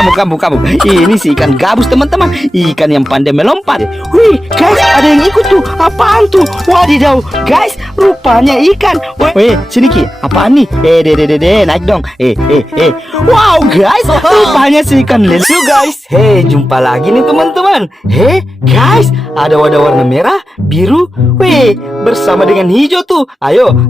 ngamuk, ngamuk, ngamuk. Ini si ikan gabus teman-teman. Ikan yang pandai melompat. Wih, guys, ada yang ikut tuh. Apaan tuh? Wadidaw, guys, rupanya ikan. Wih, sini Ki. Apaan nih? Eh, deh, deh, deh, naik dong. Eh, eh, eh. Wow, guys, rupanya si ikan lele. Yuk, guys. Hei, jumpa lagi nih teman-teman. Hei, guys, ada wadah warna merah, biru, wih, bersama dengan hijau tuh. Ayo,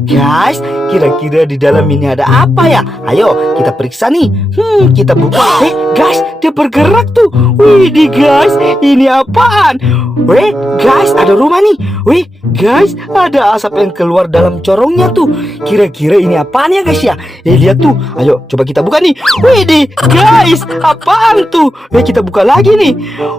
guys, kira-kira di dalam ini ada apa ya? Ayo, kita periksa nih. Hmm, kita buka. Eh, guys, dia bergerak tuh. Wih, di guys, ini apaan? Wih, guys, ada rumah nih. Wih, guys, ada asap yang keluar dalam corongnya tuh. Kira-kira ini apaan ya, guys ya? Eh, lihat tuh. Ayo, coba kita buka nih. Wih, di guys, apaan tuh? Eh, kita buka lagi nih.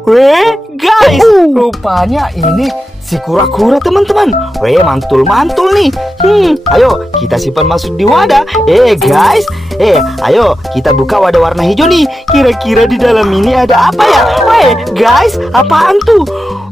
Wih, guys, rupanya ini si kura-kura teman-teman. Weh, mantul-mantul nih. Hmm, ayo kita simpan masuk di wadah. Eh, guys. Eh, ayo kita buka wadah warna hijau nih. Kira-kira di dalam ini ada apa ya? Weh, guys, apaan tuh?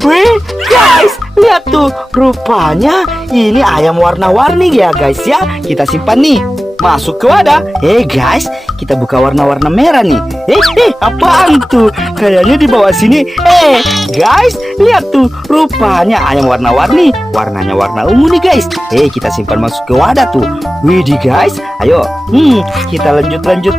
Weh, guys, lihat tuh. Rupanya ini ayam warna-warni ya, guys ya. Kita simpan nih. Masuk ke wadah. Eh, guys, kita buka warna-warna merah nih. Eh, eh, apaan tuh? Kayaknya di bawah sini. Eh, guys, lihat tuh. Rupanya ayam warna-warni. Warnanya warna ungu nih, guys. Eh, kita simpan masuk ke wadah tuh. Widih, guys. Ayo. Hmm, kita lanjut-lanjut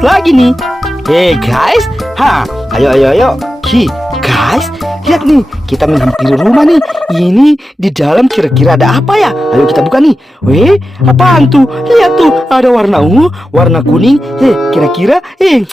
lagi nih. Eh, guys. Ha, ayo, ayo, ayo. Ki, guys, lihat nih. Kita menghampiri rumah nih. Ini di dalam kira-kira ada apa ya? Ayo kita buka nih. Weh, apaan tuh? Lihat tuh, ada warna ungu, warna kuning. Eh, kira-kira eh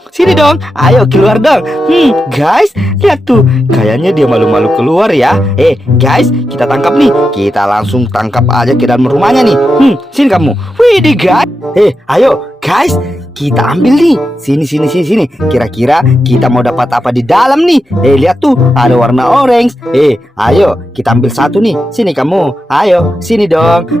Sini dong, ayo keluar dong. Hmm, guys, lihat tuh. Kayaknya dia malu-malu keluar ya. Eh, guys, kita tangkap nih. Kita langsung tangkap aja ke dalam rumahnya nih. Hmm, sini kamu. Wih, guys. Eh, ayo, guys. Kita ambil nih. Sini, sini, sini, sini. Kira-kira kita mau dapat apa di dalam nih? Eh, lihat tuh, ada warna orange. Eh, ayo, kita ambil satu nih. Sini kamu. Ayo, sini dong.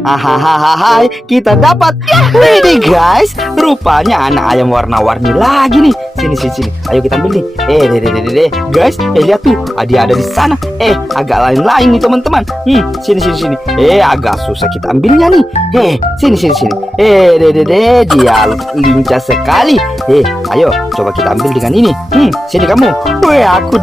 Hahaha, kita dapat. Wih, guys. Rupanya anak ayam warna-warni lagi nih. Sini, sini, sini. Ayo kita ambil nih. Eh, deh, deh, deh, deh. Guys, eh lihat tuh, dia ada di sana. Eh, agak lain-lain nih teman-teman. Hmm, sini, sini, sini. Eh, agak susah kita ambilnya nih. Eh, sini, sini, sini. Eh, deh, deh, deh. Dia lincah sekali. Eh, ayo coba kita ambil dengan ini. Hmm, sini kamu. Weh, aku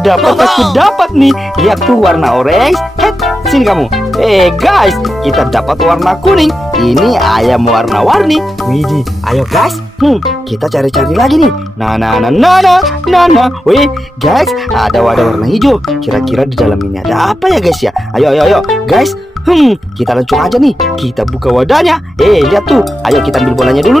dapat, aku dapat nih. Lihat tuh warna orange. Eh, sini kamu. Eh, guys, kita dapat warna kuning. Ini ayam warna-warni. Widih, ayo guys. Hmm, kita cari-cari lagi nih. Nah, nah, nah, nah, nah, nah, nah. Wih, guys, ada wadah warna hijau. Kira-kira di dalam ini ada apa ya, guys ya? Ayo, ayo, ayo, guys. Hmm, kita langsung aja nih. Kita buka wadahnya. Eh, lihat tuh. Ayo kita ambil bolanya dulu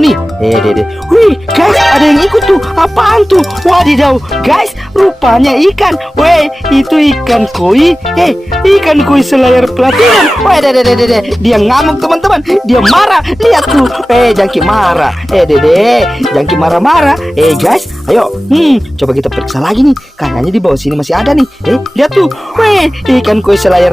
nih. Eh, deh. Wih, guys, ada yang ikut tuh. Apaan tuh? Wadidaw, guys, rupanya ikan. Weh, itu ikan koi. Eh, ikan koi selayar platinum. Weh, deh, deh, deh. Dia ngamuk teman-teman. Dia marah. Lihat tuh. Eh, jangki marah. Eh, deh, deh. Jangki marah-marah. Eh, guys, ayo. Hmm, coba kita periksa lagi nih. Kayaknya di bawah sini masih ada nih. Eh, lihat tuh. Weh, ikan koi selayar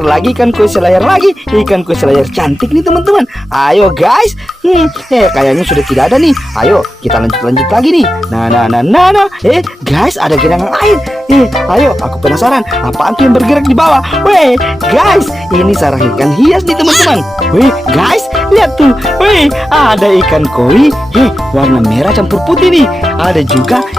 lagi, ikan koi selayar lagi. Ikan koi selayar cantik nih teman-teman. Ayo guys. Hmm, eh kayaknya sudah tidak ada nih. Ayo kita lanjut-lanjut lagi nih. Nah, nah, nah, nah, nah. Eh guys ada genangan air. Eh, ayo aku penasaran. Apaan tuh yang bergerak di bawah? Weh, guys, ini sarang ikan hias nih teman-teman. Weh, guys, lihat tuh. Weh, ada ikan koi. Eh, warna merah campur putih nih. Ada juga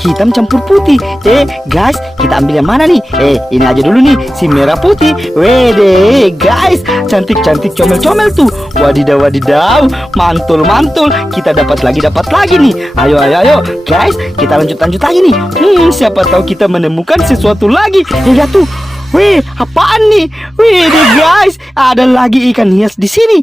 hitam campur putih. Eh, guys, kita ambil yang mana nih? Eh, ini aja dulu nih, si merah putih. Wede, guys, cantik-cantik comel-comel tuh. Wadidaw, wadidaw, mantul-mantul. Kita dapat lagi, dapat lagi nih. Ayo, ayo, ayo, guys, kita lanjut-lanjut lagi nih. Hmm, siapa tahu kita menemukan sesuatu lagi. Eh, lihat tuh. Wih, apaan nih? Wih, deh guys, ada lagi ikan hias di sini.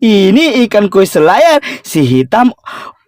Ini ikan koi selayar, si hitam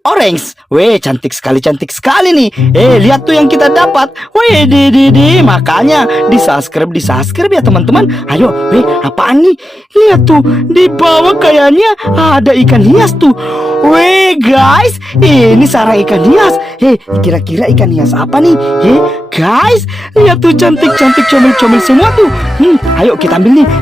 orange. Weh, cantik sekali, cantik sekali nih. Eh, lihat tuh yang kita dapat. Weh, di di di. Makanya di subscribe, di subscribe ya teman-teman. Ayo, weh, apaan nih? Lihat tuh di bawah kayaknya ada ikan hias tuh. Weh, guys, ini sarang ikan hias. Eh, kira-kira ikan hias apa nih? Eh, guys, lihat tuh cantik-cantik comel-comel semua tuh. Hmm, ayo kita ambil nih.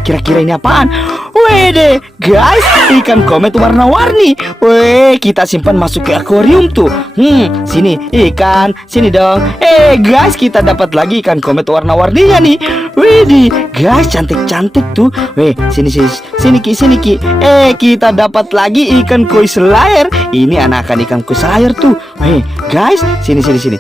Kira-kira ini apaan? Wede, guys, ikan komet warna-warni. Weh, kita simpan masuk ke akuarium tuh. Hmm, sini ikan, sini dong. Eh, guys, kita dapat lagi ikan komet warna-warninya nih. Widih, guys, cantik-cantik tuh. Weh, sini sini sini ki, sini ki. Eh, kita dapat lagi ikan koi selayar. Ini anakan ikan koi selayar tuh. Weh, guys, sini sini sini.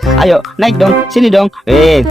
Ayo, naik dong. Sini dong. Eh,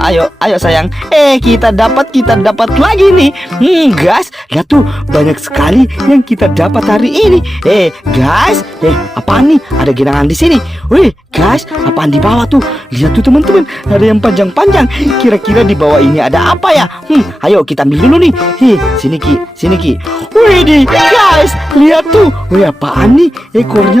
Ayo, ayo sayang. Eh, kita dapat, kita dapat lagi nih. Hmm, guys, lihat tuh banyak sekali yang kita dapat hari ini. Eh, guys, eh, apa nih? Ada genangan di sini. Wih, guys, apaan di bawah tuh? Lihat tuh teman-teman, ada yang panjang-panjang. Kira-kira di bawah ini ada apa ya? Hmm, ayo kita ambil dulu nih. Hih, sini ki, sini ki. Wih, nih, guys, lihat tuh. Wih, apaan nih? Ekornya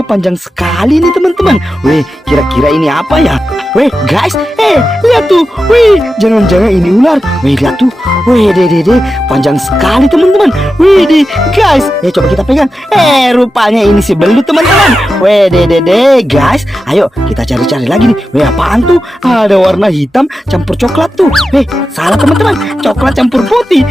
panjang sekali nih teman-teman. Wih, kira-kira ini apa ya? Weh guys, eh lihat tuh, wih jangan-jangan ini ular. Wih lihat tuh, wih deh deh deh, panjang sekali teman-teman. Wih deh guys, eh coba kita pegang. Eh rupanya ini si belut teman-teman. Wih deh deh deh guys, ayo kita cari-cari lagi nih. Wih apaan tuh? Ada warna hitam campur coklat tuh. Wih salah teman-teman, coklat campur putih.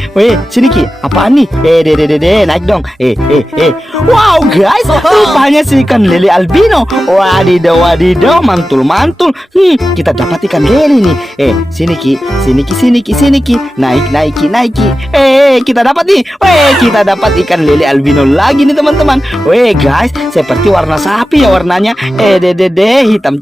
Wih sini ki, apaan nih? Eh deh deh deh deh, naik dong. Eh eh eh, wow guys, rupanya si ikan lele albino. Wadidaw wadidaw, mantul mantul. Hmm, kita dapat ikan lele nih. Eh, sini Ki, sini Ki, sini Ki, sini Ki. Naik, naik Ki, naik Ki. Eh, kita dapat nih. Weh, kita dapat ikan lele albino lagi nih teman-teman. Weh, guys, seperti warna sapi ya warnanya. Eh, dede deh, hitam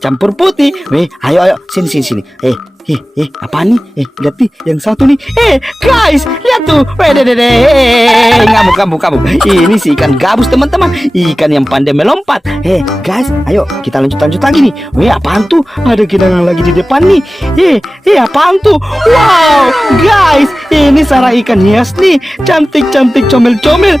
campur putih. Weh, ayo ayo, sini sini sini. Eh, Eh, eh, apa nih? Eh, lihat nih, yang satu nih. Eh, guys, lihat tuh. Deh. Eh, ngamuk, ngamuk, ngamuk. Ini si ikan gabus, teman-teman. Ikan yang pandai melompat. Eh, guys, ayo kita lanjut-lanjut lagi nih. Weh, apaan tuh? Ada genangan lagi di depan nih. Eh, eh, apaan tuh? Wow, guys, ini sarang ikan hias nih. Cantik-cantik, comel-comel.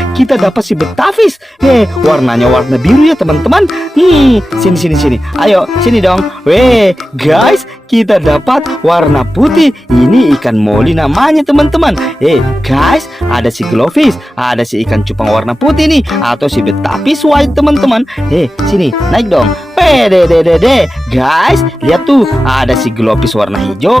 Kita dapat si betavis. Eh, warnanya warna biru ya, teman-teman. Hmm, sini, sini, sini. Ayo, sini dong. Weh, guys, kita dapat warna putih. Ini ikan moli namanya teman-teman. Eh guys, ada si glowfish, ada si ikan cupang warna putih nih, atau si betapis white teman-teman. Eh sini naik dong. De Guys, lihat tuh Ada si glowfish warna hijau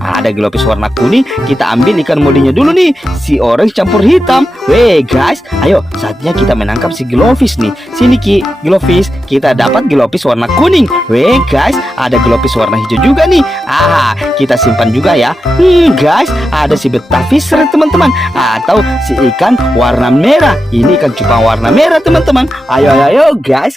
Ada glowfish warna kuning Kita ambil ikan molinya dulu nih Si orange campur hitam Weh guys, ayo saatnya kita menangkap si glowfish nih Sini Ki, glowfish Kita dapat glowfish warna kuning Weh guys, ada glowfish warna hijau juga nih. Ah, kita simpan juga ya. Hmm guys, ada si betafish red teman-teman. Atau si ikan warna merah. Ini ikan cupang warna merah teman-teman. Ayo ayo ayo guys,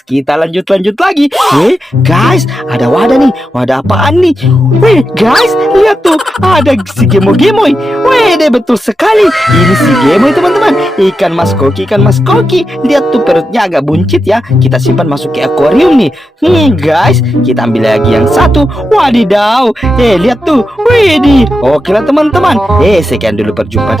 kita lanjut-lanjut lagi. Weh guys, ada wadah nih. Wadah apaan nih? Weh guys, lihat tuh Ada si gemo-gemoy Weh deh betul sekali. Ini si gemoy teman-teman. Ikan mas koki, ikan mas koki. Lihat tuh perutnya agak buncit ya. Kita simpan masuk ke akuarium nih. Hmm guys, kita ambil lagi yang satu. Wadidaw. Eh lihat tuh. Wih Oke lah teman-teman. Eh sekian dulu perjumpaan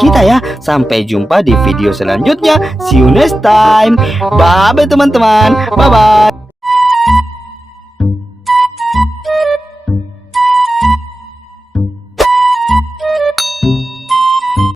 kita ya. Sampai jumpa di video selanjutnya. See you next time. Bye bye teman-teman. Bye bye